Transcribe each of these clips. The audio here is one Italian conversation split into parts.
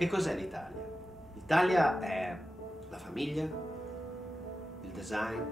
Che cos'è l'Italia? L'Italia è la famiglia, il design,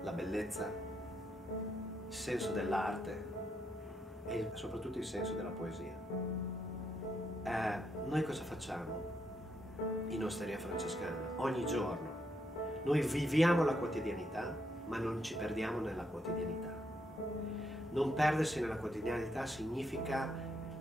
la bellezza, il senso dell'arte e soprattutto il senso della poesia. Eh, noi cosa facciamo in Osteria Francescana? Ogni giorno. Noi viviamo la quotidianità, ma non ci perdiamo nella quotidianità. Non perdersi nella quotidianità significa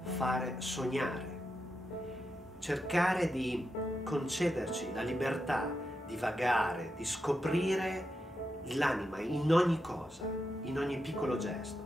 fare sognare, cercare di concederci la libertà di vagare, di scoprire l'anima in ogni cosa, in ogni piccolo gesto.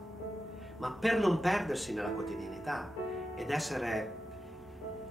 Ma per non perdersi nella quotidianità ed essere,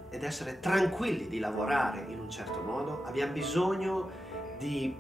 ed essere tranquilli di lavorare in un certo modo, abbiamo bisogno di,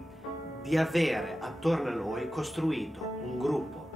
di avere attorno a noi costruito un gruppo,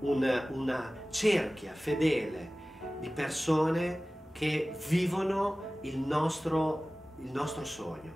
un, una cerchia fedele di persone che vivono il nostro, il nostro sogno.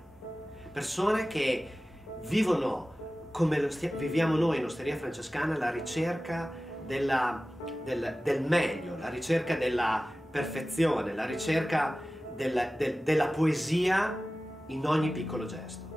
Persone che vivono come viviamo noi in Osteria Francescana la ricerca della, del, del, meglio, la ricerca della perfezione, la ricerca del, del, della poesia in ogni piccolo gesto.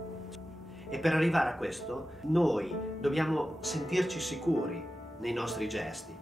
E per arrivare a questo noi dobbiamo sentirci sicuri nei nostri gesti,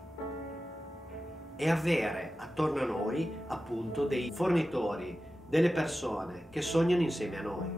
e avere attorno a noi appunto dei fornitori, delle persone che sognano insieme a noi.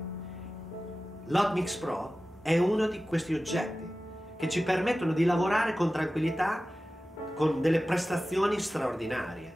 L'Hotmix Pro è uno di questi oggetti che ci permettono di lavorare con tranquillità, con delle prestazioni straordinarie.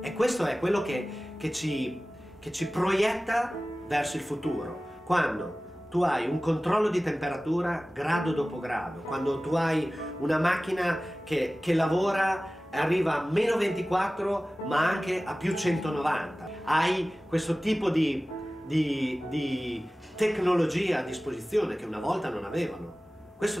E questo è quello che, che, ci, che ci proietta verso il futuro. Quando tu hai un controllo di temperatura grado dopo grado, quando tu hai una macchina che, che lavora arriva a meno 24 ma anche a più 190. Hai questo tipo di, di, di tecnologia a disposizione che una volta non avevano. Questo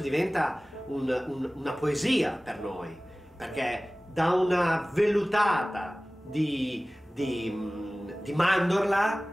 diventa un, un, una poesia per noi, perché da una vellutata di, di, di mandorla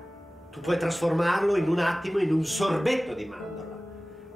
tu puoi trasformarlo in un attimo in un sorbetto di mandorla.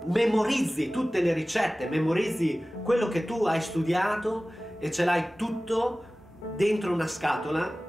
Memorizzi tutte le ricette, memorizzi quello che tu hai studiato e ce l'hai tutto dentro una scatola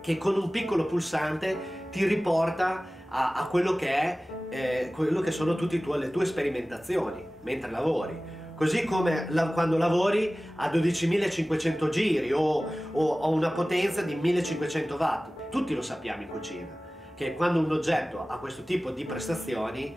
che con un piccolo pulsante ti riporta a, a quello che è eh, quello che sono tutte le tue sperimentazioni mentre lavori. Così come la, quando lavori a 12.500 giri o, a una potenza di 1.500 watt. Tutti lo sappiamo in cucina, che quando un oggetto ha questo tipo di prestazioni,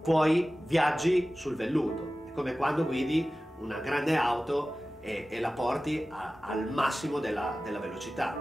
poi viaggi sul velluto. È come quando guidi una grande auto e, e la porti a, al massimo della, della velocità.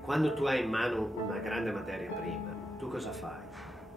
Quando tu hai in mano una grande materia prima, tu cosa fai?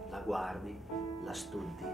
La guardi, la studi,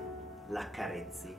la accarezzi,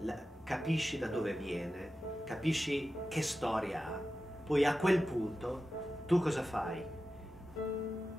la, capisci da dove viene, capisci che storia ha, poi a quel punto tu cosa fai?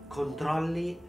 Controlli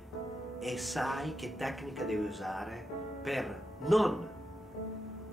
e sai che tecnica devi usare per non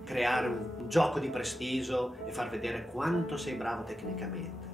creare un, gioco di prestigio e far vedere quanto sei bravo tecnicamente,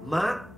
ma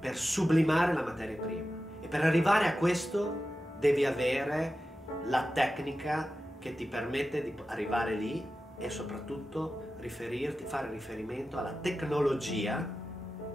per sublimare la materia prima. E per arrivare a questo devi avere la tecnica che ti permette di arrivare lì e soprattutto riferirti, fare riferimento alla tecnologia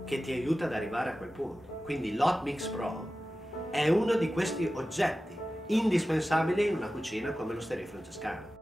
che ti aiuta ad arrivare a quel punto. Quindi l'Hotmix Pro è uno di questi oggetti indispensabili in una cucina come l'Osteria Francescana.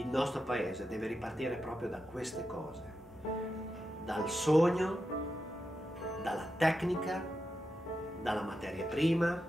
Il nostro paese deve ripartire proprio da queste cose, dal sogno, dalla tecnica, dalla materia prima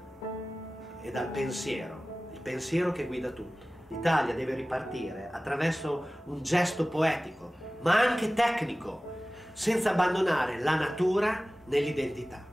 e dal pensiero, il pensiero che guida tutto. L'Italia deve ripartire attraverso un gesto poetico, ma anche tecnico, senza abbandonare la natura nell'identità.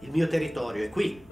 Il mio territorio è qui,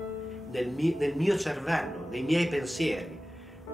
nel mio, cervello, nei miei pensieri,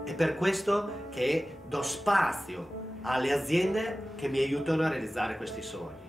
è per questo che do spazio alle aziende che mi aiutano a realizzare questi sogni.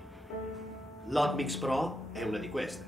L'Hotmix Pro è una di queste.